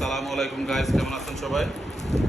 সালামু আলাইকুম গাইস কেমন আছেন সবাই?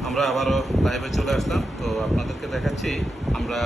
আমরা আবারও লাইভে চলে আসলাম। তো আপনাদেরকে দেখাচ্ছি, আমরা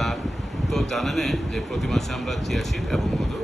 তো জানেনই যে প্রতি মাসে আমরা চিয়াশিট এবং মধু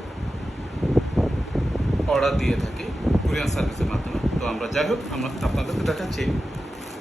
অর্ডার দিয়ে থাকি কুরিয়ান সার্ভিসের মাধ্যমে। তো আমরা যাই হোক, আমরা আপনাদেরকে দেখাচ্ছি,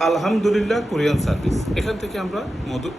আলহামদুলিল্লাহ কোরিয়ান সার্ভিস এখান থেকে আমরা মধু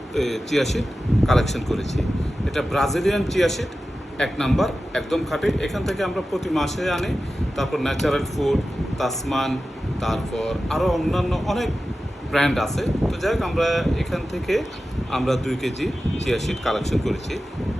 চিয়াশিট কালেকশন করেছি। এটা ব্রাজিলিয়ান চিয়াশিট এক নাম্বার, একদম খাঁটি। এখান থেকে আমরা প্রতি মাসে আনি, তারপর ন্যাচারাল ফুড তাসমান, তারপর আরও অন্যান্য অনেক ব্র্যান্ড আছে। তো যাই আমরা এখান থেকে আমরা দুই কেজি চিয়াশিট কালেকশন করেছি।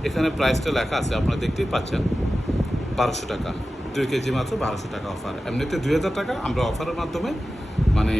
এখানে প্রাইসটা লেখা আছে, আপনারা দেখতেই পাচ্ছেন। বারোশো টাকা। দুই কেজি মাত্র বারোশো টাকা অফার এমনিতে দুই হাজার টাকা আমরা অফারের মাধ্যমে মানে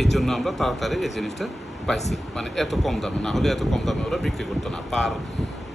এই জন্য আমরা তাড়াতাড়ি এই জিনিসটা পাইছি। মানে এত কম দামে, না হলে এত কম দামে ওরা বিক্রি করতো না। পার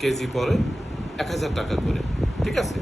কেজি পরে এক হাজার টাকা করে ঠিক আছে?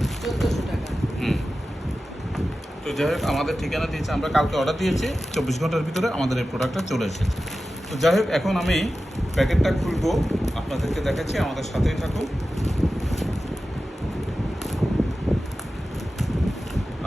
হুম। তো যাই হোক আমাদের ঠিকানা দিয়েছে আমরা কালকে অর্ডার দিয়েছি চব্বিশ ঘণ্টার ভিতরে আমাদের এই প্রোডাক্টটা চলে এসেছে। তো যাই হোক এখন আমি প্যাকেটটা খুলবো আপনাদেরকে দেখাচ্ছি আমাদের সাথেই থাকুন।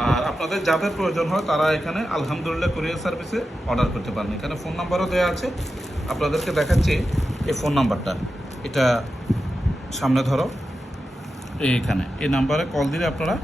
আর আপনাদের যাদের প্রয়োজন হয় তারা এখানে আলহামদুলিল্লাহ কুরিয়ার সার্ভিসে অর্ডার করতে পারেন। এখানে ফোন নাম্বারও দেওয়া আছে। আপনাদেরকে দেখাচ্ছি এই ফোন নাম্বারটা এটা সামনে ধরো। এইখানে। এই নাম্বারে কল দিলে আপনারা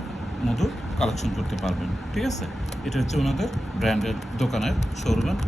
মধু কালেকশন করতে পারবেন। ঠিক আছে? এটা হচ্ছে ওনাদের ব্র্যান্ডের দোকানের শোরুমের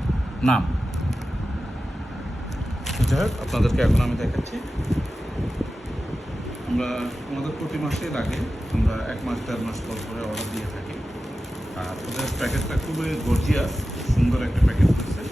নাম। যাই হোক, আপনাদেরকে এখন আমি দেখাচ্ছি। আমরা আমাদের প্রতি মাসেই লাগে। আমরা এক মাস, দেড় মাস পর পরে অর্ডার দিয়ে থাকি। আর ওদের প্যাকেটটা খুবই গর্জিয়াস সুন্দর একটা প্যাকেট হয়েছে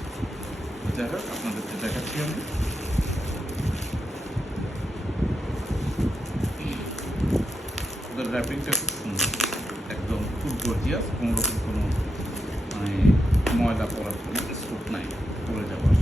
যাই হোক, আপনাদেরকে দেখাচ্ছি আমি। ওদের র্যাপিংটা খুব সুন্দর একদম খুব গর্জিয়াস কোনো রকম কোনো মানে ময়লা পড়ার কোনো স্কোপ নাই, পড়ে যাওয়ার।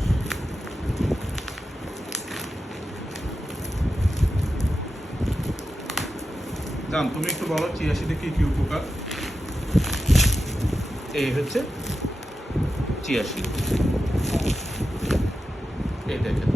জান, তুমি একটু বলো, চিয়াশিতে কি কি উপকার? এই হচ্ছে চিয়াশি। এই দেখেন।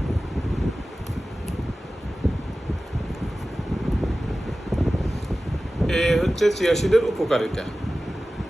এ হচ্ছে চিয়াশিদের উপকারিতা।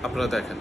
আপনারা দেখেন।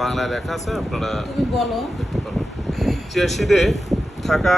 বাংলায় লেখা আছে আপনারা তুমি বলো। দেখতে পারবেন চিয়াশিডে থাকা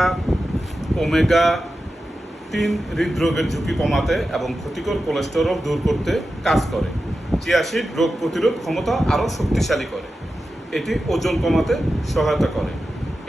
ওমেগা তিন হৃদরোগের ঝুঁকি কমাতে এবং ক্ষতিকর কোলেস্টেরল দূর করতে কাজ করে। চিয়াশিড রোগ প্রতিরোধ ক্ষমতা আরও শক্তিশালী করে। এটি ওজন কমাতে সহায়তা করে।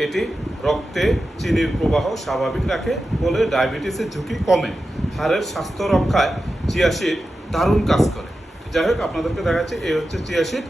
এটি রক্তে চিনির প্রবাহ স্বাভাবিক রাখে ফলে ডায়াবেটিসের ঝুঁকি কমে। হাড়ের স্বাস্থ্য রক্ষায় চিয়াশিড দারুণ কাজ করে। যাই হোক, আপনাদেরকে দেখাচ্ছি, এই হচ্ছে চিয়াশিড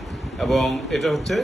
এবং এটা হচ্ছে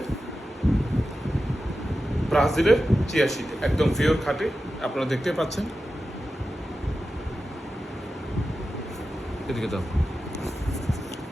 ব্রাজিলের চিয়াশিট একদম পিওর খাঁটি, আপনারা দেখতে পাচ্ছেন।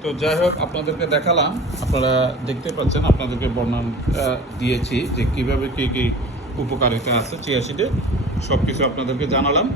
তো যাই হোক, আপনাদেরকে দেখালাম, আপনারা দেখতে পাচ্ছেন, আপনাদেরকে বর্ণনা দিয়েছি যে কীভাবে কি কি উপকারিতা আছে চিয়াশিটে সব কিছু আপনাদেরকে জানালাম।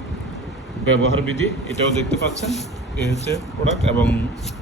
ব্যবহার বিধি এটাও দেখতে পাচ্ছেন। এই হচ্ছে প্রোডাক্ট এবং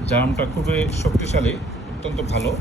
জামটা খুবই শক্তিশালী, অত্যন্ত ভালো।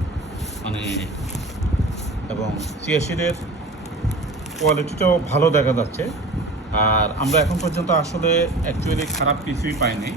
মানে এবং চিয়াশিটের কোয়ালিটিটাও ভালো দেখা যাচ্ছে। আর আমরা এখন পর্যন্ত আসলে অ্যাকচুয়ালি খারাপ কিছুই পাইনি।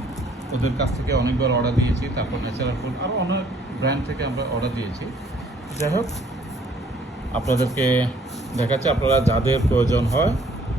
ওদের কাছ থেকে অনেকবার অর্ডার দিয়েছি, তারপর ন্যাচারাল ফুড আরও অনেক ব্র্যান্ড থেকে আমরা অর্ডার দিয়েছি। যাই হোক, আপনাদেরকে দেখাচ্ছে, আপনারা যাদের প্রয়োজন হয়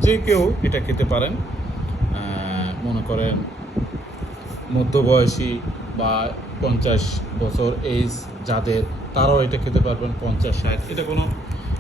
যে কেউ এটা খেতে পারেন। মনে করেন মধ্যবয়সী বা পঞ্চাশ বছর এইজ যাদের তারাও এটা খেতে পারবেন পঞ্চাশ ষাট। এটা কোনো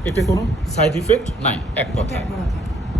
এতে কোনো সাইড ইফেক্ট নাই এক কথা।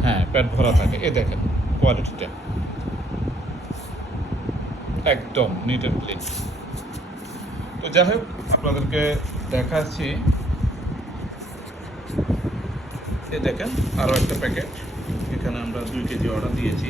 হ্যাঁ পেট ভরা থাকে। এ দেখেন কোয়ালিটিটা একদম নিট অ্যান্ড ক্লিন তো যাই হোক আপনাদেরকে দেখাচ্ছি। এ দেখেন আরও একটা প্যাকেট এখানে আমরা দুই কেজি অর্ডার দিয়েছি।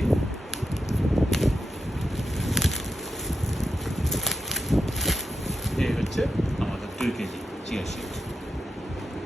এই হচ্ছে আমাদের দুই কেজি চিয়া শিট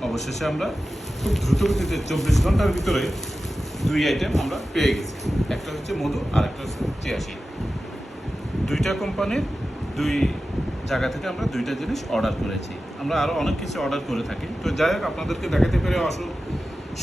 অবশেষে আমরা খুব দ্রুত চব্বিশ ঘণ্টার ভিতরে দুই আইটেম আমরা পেয়ে গেছি। একটা হচ্ছে মধু আর একটা হচ্ছে চিয়াশি দুইটা কোম্পানির দুই জায়গা থেকে আমরা দুইটা জিনিস অর্ডার করেছি। আমরা আরও অনেক কিছু অর্ডার করে থাকি। তো যাই হোক, আপনাদেরকে দেখাতে পেরে অস,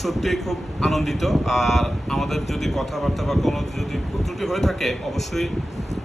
সত্যিই খুব আনন্দিত। আর আমাদের যদি কথাবার্তা বা কোনো যদি ত্রুটি হয়ে থাকে, অবশ্যই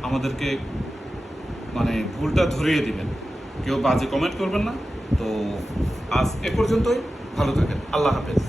আমাদেরকে মানে ভুলটা ধরিয়ে দিবেন। কেউ বাজে কমেন্ট করবেন না। তো আজ এ পর্যন্তই। ভালো থাকেন। আল্লাহ হাফেজ।